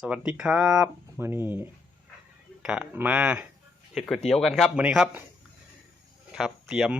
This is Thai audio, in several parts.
สวัสดีครับมื่อนี้กะมาเห็ดก๋วยเตี๋ยวกันครับมื่อนี้ครับ ครับเตรียม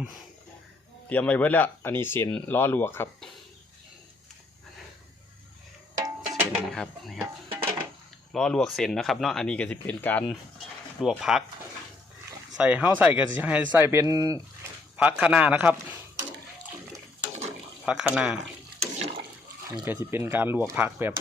เตรียมไว้เบิดแล้ว อันนี้เสียนล้อลวกครับเสียนนะครับนี่ครับล้อลวกเส้นนะครับเนาะอันนี้ก็จะเป็นการลวกพัก ใส่เห้าใส่ก็จะให้ใส่เป็นพักคะน้านะครับพักคะน้านี่ก็จะเป็นการลวกผักแบบ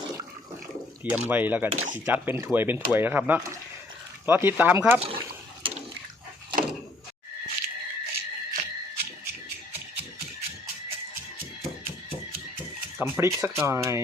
ตรียมไว้แล้วก็สิจัดเป็นถ้วยเป็นถ้วยนะครับเนาะรอติดตามครับตำพริกสักหน่อย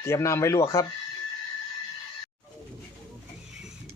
เตรียมน้ำไว้ลวกครับ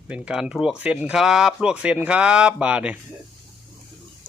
เป็นการลวกเส้นครับ ลวกเส้นครับ บาทเนี่ย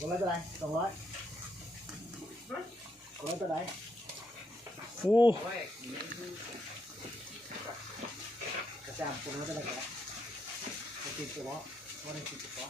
คนละเท่าไหร่สองร้อยคนละเท่าไหร่อู้กระจามคนละเท่าไหร่กันจะติดตัวล้อวันนี้ติดตัวล้อ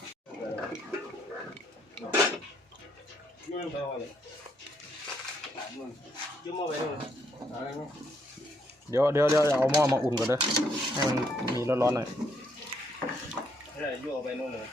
เดี๋ยวเดี๋ยวเดี๋ยวเอาหม้อมาอุ่นก่อนเด้อให้มันมีร้อนๆหน่อยใช่ยั่วไปนู่นเลย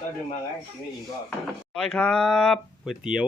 ถ้าดึงมาไงไม่อีกก็ร้อยครับก๋วยเตี๋ยว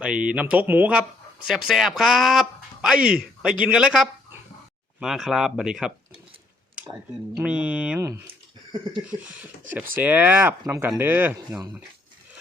ไอ้น้ำตกหมูครับแซ่บๆครับ ไปไปกินกันเลยครับ มาครับบัดนี้ครับตายตื่นเมียงแซ่บๆน้ำกันเด้อพี่น้อง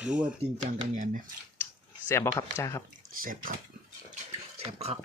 รู้ว่าจริงจังกันงานเนี่ยแซ่บบ่ครับจ้าครับเสพครับเสพครับ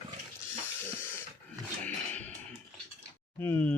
อืได้มครับผมมุมต่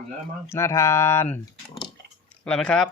ำแล้วมั้งน่าทานอะไรไหมครับ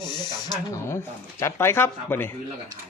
ผมจะกลับห้าทุ่มเอาต่ำจัดไปครับบัดนี้ พื้นแล้วก็ถ่าย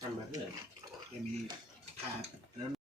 ทำแบบนี้เอ็มขาด